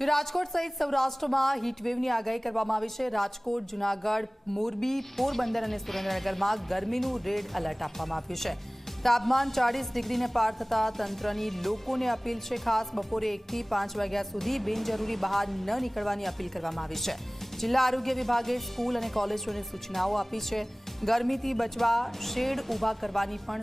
રાજકોટ સહિત સૌરાષ્ટ્રમાં હીટવેવની આગાહી કરવામાં આવી છે. રાજકોટ, જુનાગઢ, મોરબી, પોરબંદર અને સુરેન્દ્રનગરમાં ગરમીનું રેડ એલર્ટ આપવામાં આવ્યું છે. તાપમાન ચાળીસ ડિગ્રીને પાર થતા તંત્રની લોકોને અપીલ છે. ખાસ બપોરે એકથી પાંચ વાગ્યા સુધી બિનજરૂરી બહાર ન નીકળવાની અપીલ કરવામાં આવી છે. જિલ્લા આરોગ્ય વિભાગે સ્કૂલ અને કોલેજોને સૂચનાઓ આપી છે. ગરમીથી બચવા શેડ ઊભા કરવાની પણ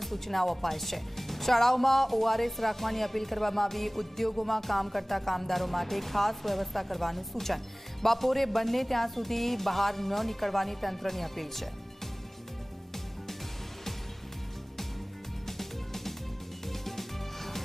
સૂચનાઓ અપાય છે. શાળાઓમાં ઓઆરએસ રાખવાની અપીલ કરવામાં આવી. ઉદ્યોગોમાં કામ કરતા કામદારો માટે ખાસ વ્યવસ્થા કરવાનું સૂચન. બપોરે બંને ત્યાં સુધી બહાર ન નીકળવાની તંત્રની અપીલ છે.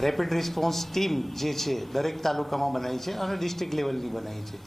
રેપિડ રિસ્પોન્સ ટીમ જે છે, દરેક તાલુકામાં બનાવી છે અને ડિસ્ટ્રિક્ટ લેવલની બનાવી છે.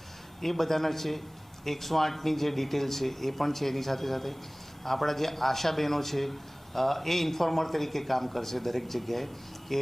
એ બધાના છે. એકસો આઠની જે ડિટેલ છે, એ પણ છે એની સાથે સાથે. આપણા જે આશા બહેનો છે એ ઇન્ફોર્મર તરીકે કામ કરશે દરેક જગ્યાએ કે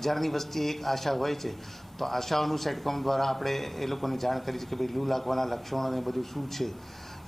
હજારની વસ્તી એક આશા હોય છે, તો આશાઓનું સેટકોમ દ્વારા આપણે એ લોકોને જાણ કરી છે કે ભાઈ લૂ લાગવાના લક્ષણો ને બધું શું છે?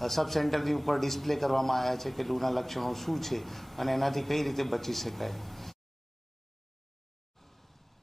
સબ સેન્ટરની ઉપર ડિસ્પ્લે કરવામાં આવ્યા છે કે લૂના લક્ષણો શું છે? અને એનાથી કઈ રીતે બચી શકાય?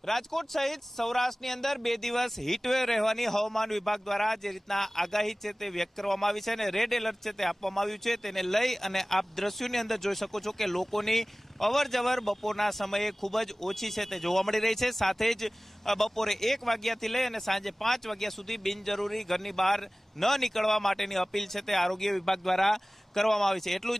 રાજકોટ સહિત સૌરાષ્ટ્રની અંદર બે દિવસ હીટવેવ રહેવાની હવામાન વિભાગ દ્વારા જે રીતના આગાહી છે તે વ્યક્ત કરવામાં આવી છે અને રેડ એલર્ટ છે તે આપવામાં આવ્યું છે. તેને લઈ અને આપ દ્રશ્યોની અંદર જોઈ શકો છો કે લોકોની અવર જવર બપોરના સમયે ખૂબ જ ઓછી છે તે જોવા મળી રહી છે. સાથે જ બપોરે એક વાગ્યાથી લઈ અને સાંજે પાંચ વાગ્યા સુધી બિનજરૂરી ઘરની બહાર ન નીકળવા માટેની અપીલ છે તે આરોગ્ય વિભાગ દ્વારા કરવામાં આવી છે. એટલું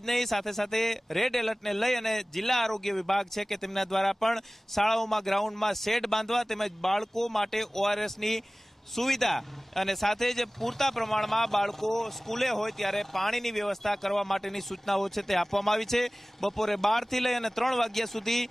જ નહીં, સાથે સાથે રેડ એલર્ટને લઈ અને જિલ્લા આરોગ્ય વિભાગ છે કે તેમના દ્વારા પણ શાળાઓમાં ગ્રાઉન્ડમાં શેડ બાંધવા તેમજ બાળકો માટે ઓઆરએસની સુવિધા અને સાથે જ પૂરતા પ્રમાણમાં બાળકો સ્કૂલે હોય ત્યારે પાણીની વ્યવસ્થા કરવા માટેની સૂચનાઓ છે તે આપવામાં આવી છે. બપોરે બારથી લઈ અને ત્રણ વાગ્યા સુધી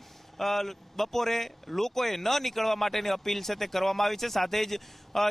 બપોરે લોકોએ ન નીકળવા માટેની અપીલ છે તે કરવામાં આવી છે. સાથે જ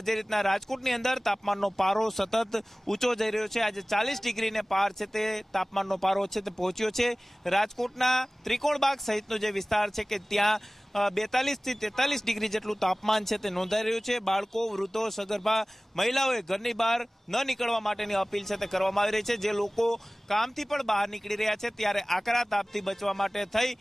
જે રીતના રાજકોટની અંદર તાપમાનનો પારો સતત ઊંચો જઈ રહ્યો છે. આજે ચાલીસ ડિગ્રીને પાર છે તે તાપમાનનો પારો છે તે પહોંચ્યો છે. રાજકોટના ત્રિકોણબાગ સહિતનો જે વિસ્તાર છે કે ત્યાં બેતાલીસથી તેતાલીસ ડિગ્રી જેટલું તાપમાન છે તે નોંધાઈ રહ્યું છે. બાળકો, વૃદ્ધો, સગર્ભા મહિલાઓએ ઘરની બહાર ન નીકળવા માટેની અપીલ છે તે કરવામાં આવી રહી છે. જે લોકો કામથી પણ બહાર નીકળી રહ્યા છે ત્યારે આકરા તાપથી બચવા માટે થઈ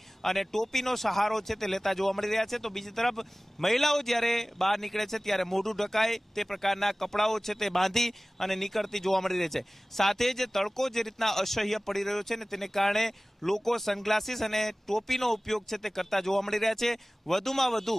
અને ટોપીનો સહારો છે તે લેતા જોવા મળી રહ્યા છે. તો બીજી તરફ, મહિલાઓ જ્યારે બહાર નીકળે છે ત્યારે મોઢું ઢકાય, તે પ્રકારના કપડાઓ છે તે બાંધી અને નીકળતી જોવા મળી રહી છે. સાથે જ તડકો જે રીતના અસહ્ય પડી રહ્યો છે ને તેને કારણે લોકો સનગ્લાસીસ અને ટોપીનો ઉપયોગ છે તે કરતા જોવા મળી રહ્યા છે. વધુમાં વધુ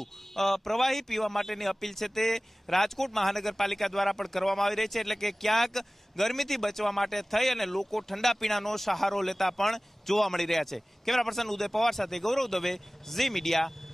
પ્રવાહી પીવા માટેની અપીલ છે તે રાજકોટ મહાનગરપાલિકા દ્વારા પણ કરવામાં આવી રહી છે. એટલે કે ક્યાંક ગરમીથી બચવા માટે થઈ અને લોકો ઠંડા પીણાનો સહારો લેતા પણ જોવા મળી રહ્યા છે. કેમેરા પર્સન ઉદય પવાર સાથે ગૌરવ દવે, ઝી મીડિયા